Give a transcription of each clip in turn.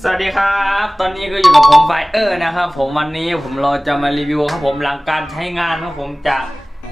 สวัสดีครับ ตอนนี้ก็อยู่กับผมไฟเออร์นะครับ ผมวันนี้ผมเราจะมารีวิวครับผมหลังการใช้งานครับผมจาก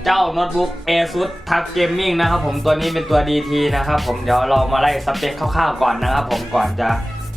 เจ้าโน้ตบุ๊ก ASUS TUF Gaming นะครับผมตัวนี้เป็นตัว DT นะครับผมเดี๋ยวเรามาไล่สเปคคร่าวๆก่อนนะครับผมก่อนจะ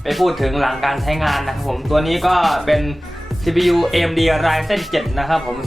ไปพูดถึงหลังการใช้งานนะครับผมตัวนี้ก็เป็น CPU AMD Ryzen 7 นะครับผม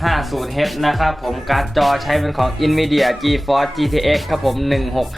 3750H นะครับผมการ์ดจอใช้เป็นของ Nvidia GeForce GTX ครับผม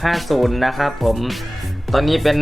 1650 นะครับผม ตอนนี้เป็น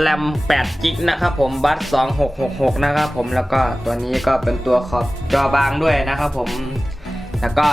แรม8 g b นะครับผมบัส2666 นะครับผมแล้วก็ตัวนี้ก็เป็นตัวขอบจอบางด้วยนะครับผม แล้วก็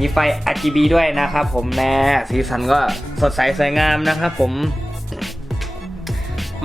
มีไฟ RGB ด้วยนะครับผมแน่สีสันก็สดใสสวยงามนะครับผม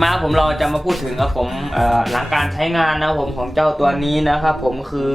มาผมเราจะมาพูดถึงครับผมหลังการใช้งานนะครับผมของเจ้าตัวนี้นะครับผมคือ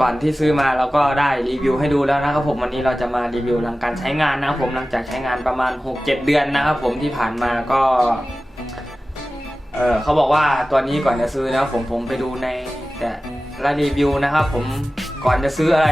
ก่อนที่ซื้อมาเราก็ได้รีวิวให้ดูแล้วนะครับผมวันนี้เราจะมารีวิวหลังการใช้งานนะครับผมหลังจากใช้งานประมาณ 6-7 เดือนนะครับผมที่ผ่านมาก็เออเขาบอกว่าตัวนี้ก่อนจะซื้อนะครับผมผมไปดูในแต่ละรีวิวนะครับผมก่อนจะซื้ออะไร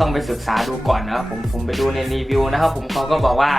ต้องไปศึกษาดูก่อนนะครับผมผมไปดูในรีวิวนะครับผมเขาก็บอกว่า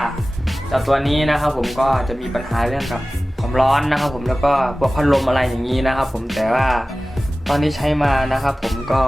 เจ้าตัวนี้นะครับผมก็จะมีปัญหาเรื่องกับความร้อนนะครับผมแล้วก็พวกพัดลมอะไรอย่างนี้นะครับผมแต่ว่าตอนนี้ใช้มานะครับผมก็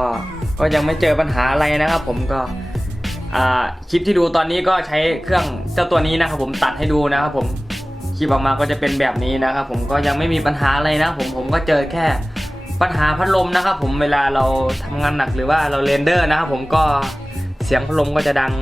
ก็ยังไม่เจอปัญหาอะไรนะครับ ผมก็คลิปที่ดูตอนนี้ก็ใช้เครื่องเจ้าตัวนี้นะครับ ผมตัดให้ดูนะครับ ผมคลิปออกมาก็จะเป็นแบบนี้นะครับ ผมก็ยังไม่มีปัญหาอะไรนะผมผมก็เจอแค่ปัญหาพัดลมนะครับ ผมเวลาเราทำงานหนักหรือว่าเราเรนเดอร์นะครับ ผมก็เสียงพัดลมก็จะดัง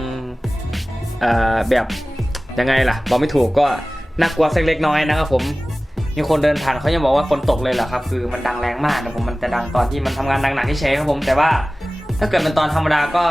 แบบยังไงล่ะบอกไม่ถูกก็น่ากลัวสักเล็กน้อยนะครับผม มีคนเดินผ่านเขายังบอกว่าฝนตกเลยเหรอครับ คือมันดังแรงมากนะผมมันจะดังตอนที่มันทำงานหนักๆที่ใช้ครับผม แต่ว่าถ้าเกิดเป็นตอนธรรมดาก็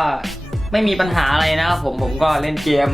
ไม่มีปัญหาอะไรนะครับผมผมก็เล่นเกม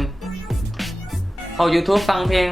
เข้า YouTube ฟังเพลง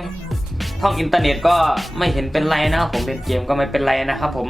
ท่องอินเทอร์เน็ตก็ไม่เห็นเป็นไรนะครับผมเล่นเกมก็ไม่เป็นไรนะครับผม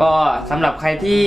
ก็สำหรับใครที่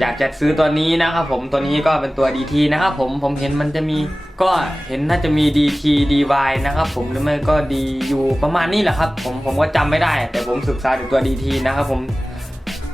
อยากจะซื้อตัวนี้นะครับผมตัวนี้ก็เป็นตัว DT นะครับผมผมเห็นมันจะมีก็เห็นน่าจะมี DT DY นะครับผมหรือไม่ก็ DU ประมาณนี้แหละครับ ผมผมก็จำไม่ได้ แต่ผมศึกษาถึงตัว DT นะครับผม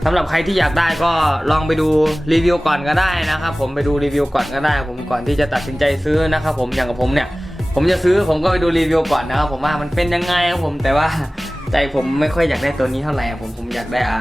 สำหรับใครที่อยากได้ก็ลองไปดูรีวิวก่อนก็ได้นะครับผมไปดูรีวิวก่อนก็ได้ ผมก่อนที่จะตัดสินใจซื้อนะครับผมอย่างกับผมเนี่ย ผมจะซื้อผมก็ไปดูรีวิวก่อนนะครับผมว่ามันเป็นยังไงครับผมแต่ว่าใจผมไม่ค่อยอยากได้ตัวนี้เท่าไหร่ผมผมอยากได้อ่า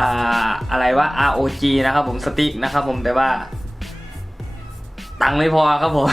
อ่าอะไรว่า ROG นะครับผมสติ๊กนะครับผมแต่ว่า ตังค์ไม่พอครับผม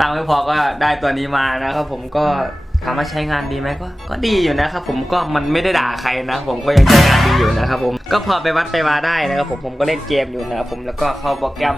ตังค์ไม่พอก็ได้ตัวนี้มานะครับผมก็ถามว่าใช้งานดีไหมก็ก็ดีอยู่นะครับผมก็มันไม่ได้ด่าใครนะ ผมก็ยังใช้งานดีอยู่นะครับผมก็พอไปวัดไปมาได้นะครับผมผมก็เล่นเกมอยู่นะครับผมแล้วก็เข้าโปรแกรม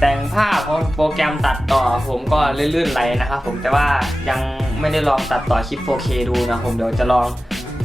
แต่งภาพโปรแกรมตัดต่อ ผมก็ลื่นๆไหลนะครับผมแต่ว่ายังไม่ได้ลองตัดต่อคลิป 4K ดูนะผมเดี๋ยวจะลอง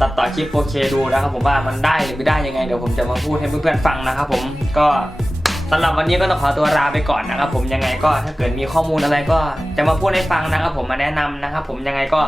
ตัดต่อคลิป 4K ดูนะครับผมว่ามันได้หรือไม่ได้ยังไงเดี๋ยวผมจะมาพูดให้เพื่อนๆฟังนะครับผมก็สำหรับวันนี้ก็ต้องขอตัวลาไปก่อนนะครับผมยังไงก็ถ้าเกิดมีข้อมูลอะไรก็จะมาพูดให้ฟังนะครับผมมาแนะนำนะครับผมยังไงก็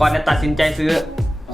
ก่อนจะตัดสินใจซื้อ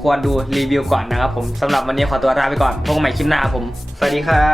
ควรดูรีวิวก่อนนะครับผมสำหรับวันนี้ขอตัวลาไปก่อนพบกันใหม่คลิปหน้าผม สวัสดีครั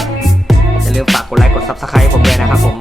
บอย่าลืมฝากกดไลค์กด subscribe ผมด้วยนะครับผม